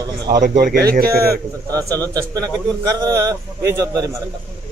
ಆರಾಮಿಲ್ಲ ಆರೋಗ್ಯವಾಗಿ ಏನು ಇವ್ರು ಕರೆದ್ರ ಬೇಜವಾಬ್ದಾರಿ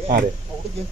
ಹಾಂ ರೀ.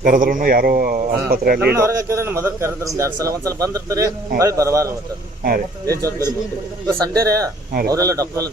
ಕರೆದ್ರೂ ಯಾರೋ ಆಸ್ಪತ್ರೆಯಲ್ಲಿ ನನ್ನ ಹೊರಗೆ ಹಾಕಿದ್ರೆ ನಮ್ಮ ಮದರ್ ಕರೆದ್ರ ಒಂದ್ ಎರಡ್ ಸಲ ಒಂದ್ಸಲ ಬಂದಿರ್ತಾರೆ ಹೊಳ್ಳಿ ಬರಬಾರ ಒಟ್ಟು ಹಾಂ ರೀ. ಬೇಜವಾಬ್ದಾರಿ ಬಿಟ್ಟು ಸಂಡೇ ರೇ ಅವರೆಲ್ಲ ಡಾಕ್ಟರ್ ಎಲ್ಲ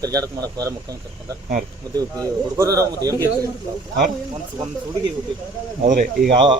ಹೊರ ಮತ್ತೆ ಹುಡುಗರು ಮತ್ತೆ ಏನ್ ಹಾಂ ಒಂದ್ ಒಂದ್ ಹುಡುಗಿ ಹುಡುಗಿ. ಹೌದ್ರಿ. ಈಗ ಆ-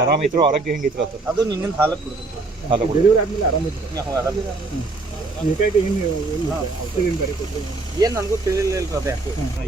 ಆರಾಮ ಆರೋಗ್ಯ ಹೆಂಗಿತ್ತು ಅದು ಅದು ನಿನ್ನಿಂದ ಹಾಲು ಕುಡಿದ್ರು ಅಲ್ಲ ಬಿಡಿ ಏನ್ ನನಗೂ ತಿಳಿಲಿಲ್ಲ ಅದೇ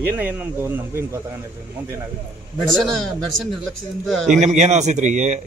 ಏನು ಏನ್ ನಮ್ದು ನಮಗೂ ಹಿಂಗ್ ಗೊತ್ತಾಗಲ್ಲ ಮುಂದೆ ಏನಾಗುತ್ತೆ ಮೆಡಿಸಿನ್ ಮೆಡಿಸಿನ್ ನಿರ್ಲಕ್ಷ್ಯದಿಂದ ಈಗ ನಿಮ್ಗೆ ಏನು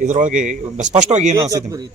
ಇದ್ರೊಳಗೆ ಸ್ಪಷ್ಟವಾಗಿ ಏನು ಅನ್ಸಿತ್ತು ನಿಮ್ಗೆ?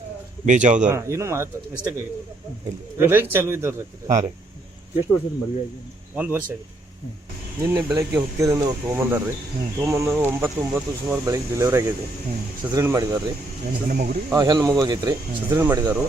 ಬೇಜವಾಬ್ದಾರಿ ಏನು ಮಿಸ್ಟೇಕ್ ಆಗಿತ್ತು. ಚಾಲು ಇದ್ದವ್ರು ಹಾಂ ರೀ ಎಷ್ಟು ವರ್ಷದ ಮದುವೆ ಆಗಿ ಒಂದ್ ವರ್ಷ ಆಗಿತ್ತು ನಿನ್ನೆ ಬೆಳಗ್ಗೆ ಹುಕ್ಕೇರಿಂದ ತೊಗೊಂಬಂದಾರ್ರಿ. ತೊಗೊಂಬಂದು ಒಂಬತ್ತು ಒಂಬತ್ತು ಸುಮಾರು ಬೆಳಗ್ಗೆ ಡೆಲಿವರಿ ಆಗೈತಿ ಸಿದ್ರನ್ ಮಾಡಿದಾರ್ರಿ. ಹಾ ಹೆಣ್ಣು ಮಗು ಆಗೈತ್ರಿ. ಸಿದ್ರನ್ ಮಾಡಿದಾರು.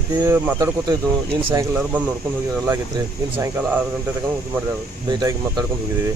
ಅತಿ ಮಾತಾಡ್ಕೊತ ಇದ್ರು ನೀನ್ ಸಾಯಂಕಾಲ ಬಂದು ನೋಡ್ಕೊಂಡು ಹೋಗಿರಲ್ಲ ಆಗೈತ್ರಿ. ನೀನ್ ಸಾಯಂಕಾಲ ಆರು ಗಂಟೆ ತಗೊಂಡು ಇದು ಮಾಡಿದಾರು. ಭೇಟಿಯಾಗಿ ಮಾತಾಡ್ಕೊಂಡು ಹೋಗಿದೀವಿ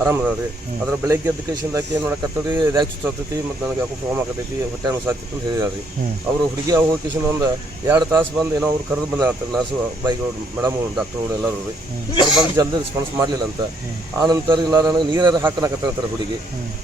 ಆರಾಮ ಅದಾವ್ರಿ ಅದ್ರ ಬೆಳಗ್ಗೆ ಎದ್ದ ನೋಡಕ್ ಆಕಿ ನೋಡಕತ್ತವ್ರಿ ಇದಾಗಿ ಚುಚ್ಚತೈತಿ ಮತ್ತೆ ನನಗೆ ಯಾಕೋ ಫೋಮ್ ಆಗತೈತಿ? ಹೊಟ್ಟೆ ಸಾಧ್ಯತೆ ಅಂತ ಹೇಳಿದಾರ್ರಿ. ಅವ್ರು ಹುಡುಗಿ ಅವು ಹೋಗಿ ಕೇಸಿಂದ ಒಂದು ಎರಡು ತಾಸು ಬಂದು ಏನೋ ಅವ್ರು ಕರೆದು ಬಂದಾರ ನರ್ಸು ಅವ್ರು ಮೇಡಮ್ ಡಾಕ್ಟರ್ ಎಲ್ಲರೂ ರೀ ಅವ್ರು ಬಂದು ಜಲ್ದಿ ರೆಸ್ಪಾನ್ಸ್ ಮಾಡಲಿಲ್ಲ ಅಂತ ಆ ನಂತರ ಇಲ್ಲ ನನಗೆ ನೀರಾರು ಹಾಕನಕತ್ತಿರ್ತಾರೆ ಹುಡುಗಿ.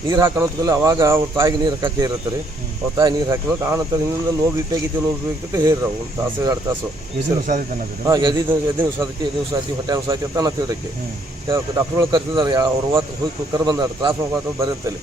ನೀರು ಹಾಕೋದ್ಮೇಲೆ ಅವಾಗ ಅವ್ರ ತಾಯಿಗೆ ನೀರು ಹಾಕಕ್ಕೆ ಇರ್ತಾರೆ ಅವ್ರ ತಾಯಿ ನೀರು ಹಾಕಿರ್ಬೇಕು. ಆನಂತರ ಹಿಂದಿನ ಹಿಂದಿಂದ ನೋವು ಬಿ ನೋವು ಆಗೈತಿ ಲೋ ಬಿ ಪಿ ಹೇರ್ರ ಒಂದು ತಾಸು ಎರಡು ತಾಸು. ಹಾಂ ಎದಿ ಎದಿ ಸಾಧಕ್ಕೆ ಎದಿ ಸಾಕಿ ಹೊಟ್ಟೆ ಸಾಕಿ ಅಂತ ನಾ ಡಾಕ್ಟರ್ ಡಾಕ್ಟರ್ಗಳು ಕರ್ತಿದ್ದಾರೆ ಅವ್ರು ಹೋಗಿ ಕರ್ ಬಂದಾರೆ ತ್ರಾಸ ಹೋಗೋದು ಬರೀರ್ತಲ್ಲಿ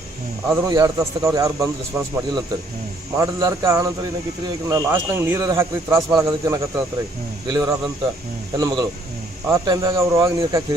ಆದರೂ ಎರಡು ತಾಸು ತನಕ ಅವ್ರು ಯಾರು ಬಂದು ರೆಸ್ಪಾನ್ಸ್ ಮಾಡಿಲ್ಲ ಅಂತಾರೆ. ಮಾಡಿದ್ಲಾರ್ಕ ಆನಂತರ ಏನಾಗಿತ್ತು ನಾ ಲಾಸ್ಟ್ ನಂಗೆ ನೀರಾರು ಹಾಕ್ರಿ ತ್ರಾಸ ಆಗದೈತಿ ಅನ್ನಕತ್ತ ಡೆಲಿವರಿ ಆದಂಥ ಹೆಣ್ಣು ಮಗಳು. ಆ ಟೈಮ್ದಾಗ ಅವ್ರು ಅವಾಗ ನೀರು ಹಾಕಿ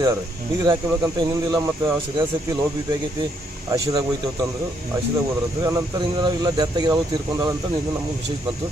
ನೀರು ಹಾಕಬೇಕಂತ ಹಿಂದಿಲ್ಲ ಮತ್ತು ಸೀರಿಯಸ್ ಸೈತಿ ಲೋ ಬಿ ಪಿ ಆಗೈತಿ ಆಶೀದಾಗ ಹೋಯ್ತು ಅಂತಂದ್ರು ಆಶೀದಾಗ ಹೋದ್ರಂತ ಆ ನಂತರ ಹಿಂಗೆ ಇಲ್ಲ ಡೆತ್ ಆಗಿರೋ ತೀರ್ಕೊಂಡಾವ ಅಂತ ನಿನ್ನೆ ನಮಗೆ ವಿಶೇಷ ಬಂತು